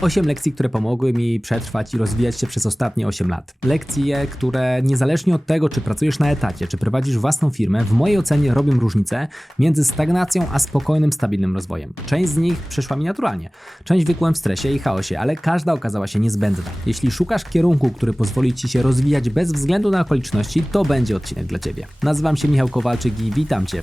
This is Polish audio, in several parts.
8 lekcji, które pomogły mi przetrwać i rozwijać się przez ostatnie 8 lat. Lekcje, które niezależnie od tego, czy pracujesz na etacie, czy prowadzisz własną firmę, w mojej ocenie robią różnicę między stagnacją a spokojnym, stabilnym rozwojem. Część z nich przyszła mi naturalnie. Część wykułem w stresie i chaosie, ale każda okazała się niezbędna. Jeśli szukasz kierunku, który pozwoli ci się rozwijać bez względu na okoliczności, to będzie odcinek dla ciebie. Nazywam się Michał Kowalczyk i witam cię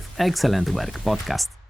w Excellent Work Podcast.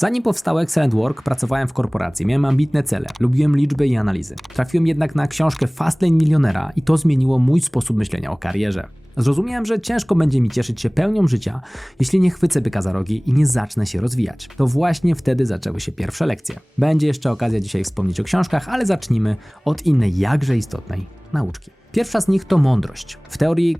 Zanim powstał Excellent Work, pracowałem w korporacji, miałem ambitne cele, lubiłem liczby i analizy. Trafiłem jednak na książkę Fastlane Milionera i to zmieniło mój sposób myślenia o karierze. Zrozumiałem, że ciężko będzie mi cieszyć się pełnią życia, jeśli nie chwycę byka za rogi i nie zacznę się rozwijać. To właśnie wtedy zaczęły się pierwsze lekcje. Będzie jeszcze okazja dzisiaj wspomnieć o książkach, ale zacznijmy od innej jakże istotnej nauczki. Pierwsza z nich to mądrość. W teorii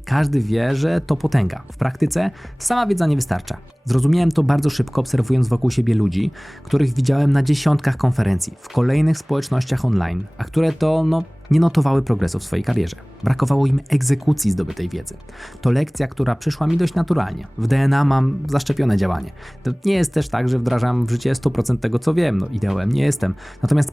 każdy wie, że to potęga. W praktyce sama wiedza nie wystarcza. Zrozumiałem to bardzo szybko, obserwując wokół siebie ludzi, których widziałem na dziesiątkach konferencji, w kolejnych społecznościach online, a które to, no, nie notowały progresu w swojej karierze. Brakowało im egzekucji zdobytej wiedzy. To lekcja, która przyszła mi dość naturalnie. W DNA mam zaszczepione działanie. To nie jest też tak, że wdrażam w życie 100% tego, co wiem. No, ideałem nie jestem. Natomiast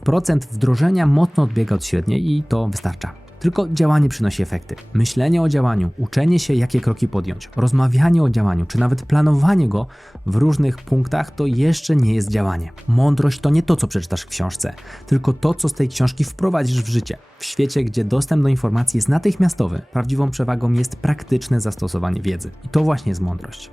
procent wdrożenia mocno odbiega od średniej i to wystarcza. Tylko działanie przynosi efekty. Myślenie o działaniu, uczenie się, jakie kroki podjąć, rozmawianie o działaniu, czy nawet planowanie go w różnych punktach, to jeszcze nie jest działanie. Mądrość to nie to, co przeczytasz w książce, tylko to, co z tej książki wprowadzisz w życie. W świecie, gdzie dostęp do informacji jest natychmiastowy, prawdziwą przewagą jest praktyczne zastosowanie wiedzy. I to właśnie jest mądrość.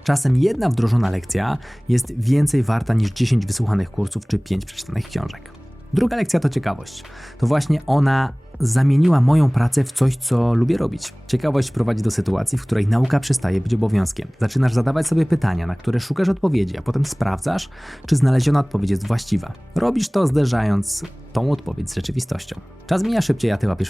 Czasem jedna wdrożona lekcja jest więcej warta niż 10 wysłuchanych kursów czy 5 przeczytanych książek. Druga lekcja to ciekawość. To właśnie ona zamieniła moją pracę w coś, co lubię robić. Ciekawość prowadzi do sytuacji, w której nauka przestaje być obowiązkiem. Zaczynasz zadawać sobie pytania, na które szukasz odpowiedzi, a potem sprawdzasz, czy znaleziona odpowiedź jest właściwa. Robisz to zderzając tą odpowiedź z rzeczywistością. Czas mija szybciej, a ty łapiesz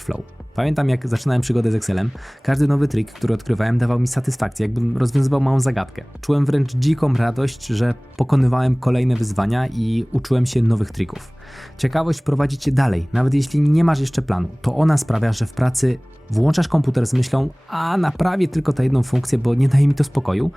flow. Pamiętam, jak zaczynałem przygodę z Excelem, każdy nowy trik, który odkrywałem, dawał mi satysfakcję, jakbym rozwiązywał małą zagadkę. Czułem wręcz dziką radość, że pokonywałem kolejne wyzwania i uczyłem się nowych trików. Ciekawość prowadzi cię dalej, nawet jeśli nie masz jeszcze planu. To ona sprawia, że w pracy włączasz komputer z myślą, a naprawię tylko tę jedną funkcję, bo nie daje mi to spokoju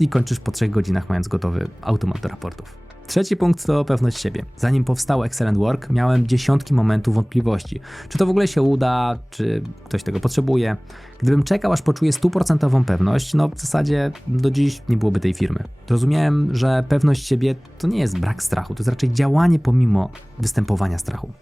i kończysz po trzech godzinach mając gotowy automat do raportów. Trzeci punkt to pewność siebie. Zanim powstał Excellent Work, miałem dziesiątki momentów wątpliwości. Czy to w ogóle się uda, czy ktoś tego potrzebuje. Gdybym czekał, aż poczuję stuprocentową pewność, no w zasadzie do dziś nie byłoby tej firmy. Rozumiałem, że pewność siebie to nie jest brak strachu, to jest raczej działanie pomimo występowania strachu.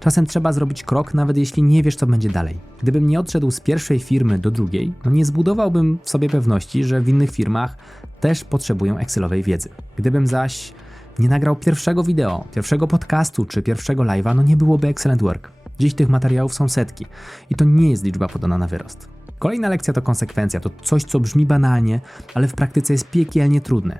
Czasem trzeba zrobić krok, nawet jeśli nie wiesz, co będzie dalej. Gdybym nie odszedł z pierwszej firmy do drugiej, no nie zbudowałbym w sobie pewności, że w innych firmach też potrzebują Excelowej wiedzy. Gdybym zaś nie nagrał pierwszego wideo, pierwszego podcastu czy pierwszego live'a, no nie byłoby Excellent Work. Dziś tych materiałów są setki i to nie jest liczba podana na wyrost. Kolejna lekcja to konsekwencja, to coś, co brzmi banalnie, ale w praktyce jest piekielnie trudne.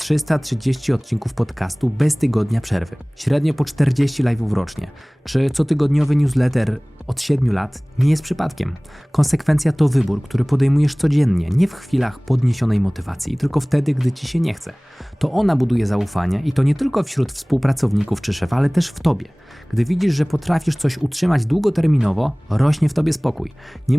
330 odcinków podcastu bez tygodnia przerwy, średnio po 40 live'ów rocznie, czy cotygodniowy newsletter od 7 lat nie jest przypadkiem. Konsekwencja to wybór, który podejmujesz codziennie, nie w chwilach podniesionej motywacji, tylko wtedy, gdy ci się nie chce. To ona buduje zaufanie i to nie tylko wśród współpracowników czy szefa, ale też w tobie. Gdy widzisz, że potrafisz coś utrzymać długoterminowo, rośnie w tobie spokój. Nie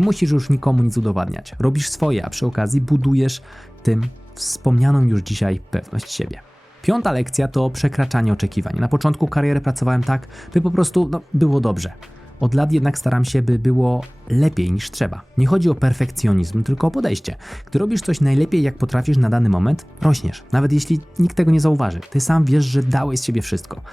musisz już nikomu nic udowadniać. Robisz swoje, a przy okazji budujesz tym wspomnianą już dzisiaj pewność siebie. Piąta lekcja to przekraczanie oczekiwań. Na początku kariery pracowałem tak, by po prostu no, było dobrze. Od lat jednak staram się, by było lepiej niż trzeba. Nie chodzi o perfekcjonizm, tylko o podejście. Gdy robisz coś najlepiej, jak potrafisz na dany moment, rośniesz. Nawet jeśli nikt tego nie zauważy. Ty sam wiesz, że dałeś z siebie wszystko.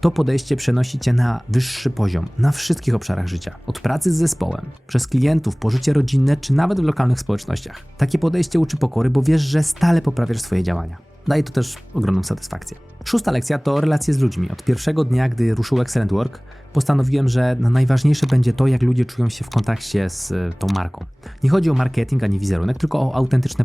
To podejście przenosi cię na wyższy poziom, na wszystkich obszarach życia. Od pracy z zespołem, przez klientów, po życie rodzinne, czy nawet w lokalnych społecznościach. Takie podejście uczy pokory, bo wiesz, że stale poprawiasz swoje działania. Daje to też ogromną satysfakcję. Szósta lekcja to relacje z ludźmi. Od pierwszego dnia, gdy ruszył Excellent Work, postanowiłem, że najważniejsze będzie to, jak ludzie czują się w kontakcie z e, tą marką. Nie chodzi o marketing ani wizerunek, tylko o autentyczne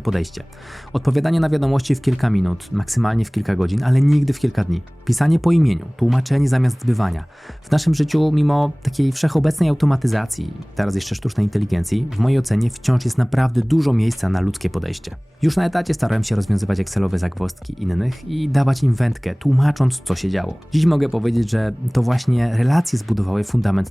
podejście. Odpowiadanie na wiadomości w kilka minut, maksymalnie w kilka godzin, ale nigdy w kilka dni. Pisanie po imieniu, tłumaczenie zamiast zbywania. W naszym życiu, mimo takiej wszechobecnej automatyzacji, teraz jeszcze sztucznej inteligencji, w mojej ocenie wciąż jest naprawdę dużo miejsca na ludzkie podejście. Już na etacie starałem się rozwiązywać Excelowe zagwozdki innych i dawać im wędkę, tłumacząc, co się działo. Dziś mogę powiedzieć, że to właśnie relacje zbudowały fundament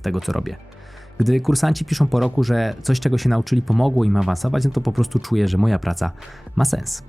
tego, co robię. Gdy kursanci piszą po roku, że coś, czego się nauczyli, pomogło im awansować, no to po prostu czuję, że moja praca ma sens.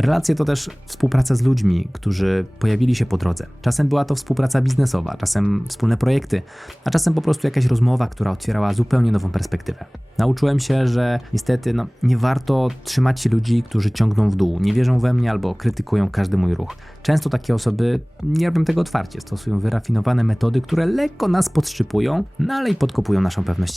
Relacje to też współpraca z ludźmi, którzy pojawili się po drodze. Czasem była to współpraca biznesowa, czasem wspólne projekty, a czasem po prostu jakaś rozmowa, która otwierała zupełnie nową perspektywę. Nauczyłem się, że niestety no, nie warto trzymać się ludzi, którzy ciągną w dół, nie wierzą we mnie albo krytykują każdy mój ruch. Często takie osoby nie robią tego otwarcie, stosują wyrafinowane metody, które lekko nas podszczypują, no ale i podkopują naszą pewność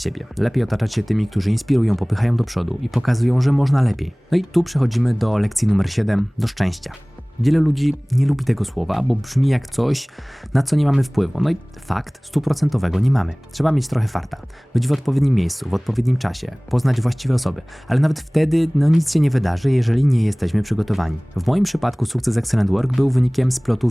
siebie. Lepiej otaczać się tymi, którzy inspirują, popychają do przodu i pokazują, że można lepiej. No i tu przechodzimy do lekcji numer 7, do szczęścia. Wiele ludzi nie lubi tego słowa, bo brzmi jak coś, na co nie mamy wpływu. No i fakt, stuprocentowego nie mamy. Trzeba mieć trochę farta, być w odpowiednim miejscu, w odpowiednim czasie, poznać właściwe osoby, ale nawet wtedy no, nic się nie wydarzy, jeżeli nie jesteśmy przygotowani. W moim przypadku sukces Excellent Work był wynikiem splotu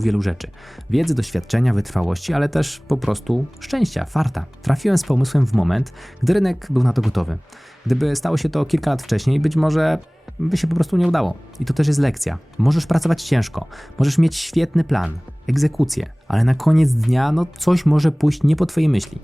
wielu rzeczy. Wiedzy, doświadczenia, wytrwałości, ale też po prostu szczęścia, farta. Trafiłem z pomysłem w moment, gdy rynek był na to gotowy. Gdyby stało się to kilka lat wcześniej, być może by się po prostu nie udało. I to też jest lekcja. Możesz pracować ciężko, możesz mieć świetny plan, egzekucję, ale na koniec dnia no coś może pójść nie po twojej myśli.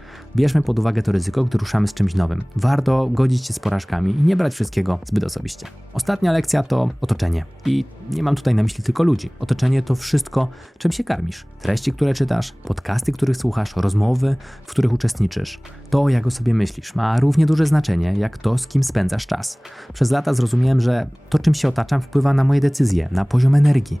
Bierzmy pod uwagę to ryzyko, gdy ruszamy z czymś nowym. Warto godzić się z porażkami i nie brać wszystkiego zbyt osobiście. Ostatnia lekcja to otoczenie. I nie mam tutaj na myśli tylko ludzi. Otoczenie to wszystko, czym się karmisz. Treści, które czytasz, podcasty, których słuchasz, rozmowy, w których uczestniczysz. To, jak o sobie myślisz, ma równie duże znaczenie, jak to, z kim spędzasz czas. Przez lata zrozumiałem, że to, czym się otaczam, wpływa na moje decyzje, na poziom energii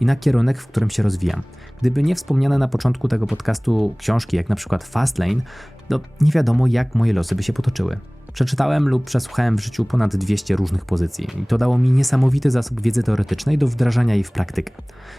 i na kierunek, w którym się rozwijam. Gdyby nie wspomniane na początku tego podcastu książki, jak na przykład Fastlane, no nie wiadomo, jak moje losy by się potoczyły. Przeczytałem lub przesłuchałem w życiu ponad 200 różnych pozycji i to dało mi niesamowity zasób wiedzy teoretycznej do wdrażania jej w praktykę.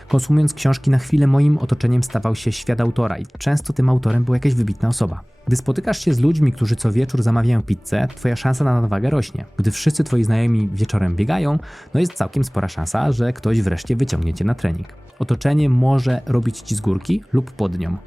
Konsumując książki na chwilę moim otoczeniem stawał się świat autora i często tym autorem była jakaś wybitna osoba. Gdy spotykasz się z ludźmi, którzy co wieczór zamawiają pizzę, twoja szansa na nadwagę rośnie. Gdy wszyscy twoi znajomi wieczorem biegają, no jest całkiem spora szansa, że ktoś wreszcie wyciągnie cię na trening. Otoczenie może robić ci z górki lub pod nią.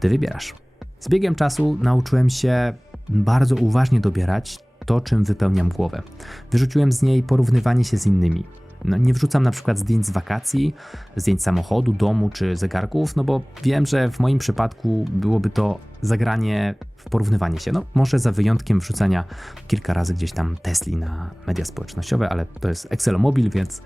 Ty wybierasz. Z biegiem czasu nauczyłem się bardzo uważnie dobierać to, czym wypełniam głowę. Wyrzuciłem z niej porównywanie się z innymi. No, nie wrzucam na przykład zdjęć z wakacji, zdjęć samochodu, domu czy zegarków, no bo wiem, że w moim przypadku byłoby to zagranie w porównywanie się. No, może za wyjątkiem wrzucania kilka razy gdzieś tam Tesli na media społecznościowe, ale to jest Excelomobil, więc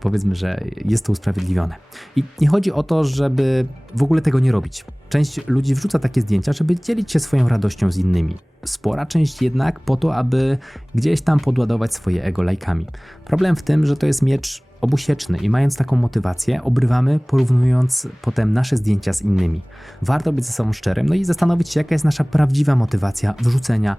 powiedzmy, że jest to usprawiedliwione. I nie chodzi o to, żeby w ogóle tego nie robić. Część ludzi wrzuca takie zdjęcia, żeby dzielić się swoją radością z innymi. Spora część jednak po to, aby gdzieś tam podładować swoje ego lajkami. Problem w tym, że to jest miecz obusieczny i mając taką motywację, obrywamy porównując potem nasze zdjęcia z innymi. Warto być ze sobą szczerym, no i zastanowić się, jaka jest nasza prawdziwa motywacja wrzucenia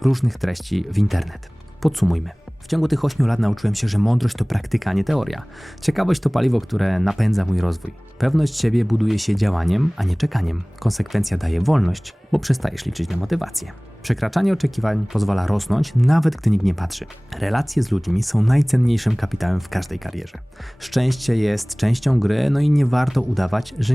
różnych treści w internet. Podsumujmy. W ciągu tych 8 lat nauczyłem się, że mądrość to praktyka, a nie teoria. Ciekawość to paliwo, które napędza mój rozwój. Pewność siebie buduje się działaniem, a nie czekaniem. Konsekwencja daje wolność, bo przestajesz liczyć na motywację. Przekraczanie oczekiwań pozwala rosnąć, nawet gdy nikt nie patrzy. Relacje z ludźmi są najcenniejszym kapitałem w każdej karierze. Szczęście jest częścią gry, no i nie warto udawać, że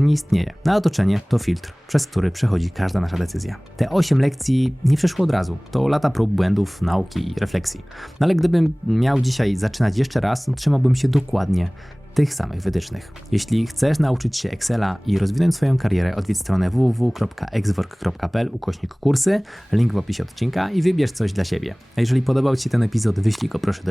nie istnieje. Na otoczenie to filtr, przez który przechodzi każda nasza decyzja. Te 8 lekcji nie przeszło od razu. To lata prób, błędów, nauki i refleksji. No ale gdybym miał dzisiaj zaczynać jeszcze raz, trzymałbym się dokładnie tych samych wytycznych. Jeśli chcesz nauczyć się Excela i rozwinąć swoją karierę, odwiedź stronę www.exwork.pl ukośnik kursy, link w opisie odcinka i wybierz coś dla siebie. A jeżeli podobał Ci się ten epizod, wyślij go proszę do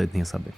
jednej osoby.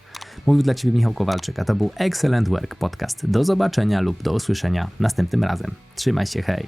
Mówił dla Ciebie Michał Kowalczyk, a to był Excellent Work Podcast. Do zobaczenia lub do usłyszenia następnym razem. Trzymaj się, hej!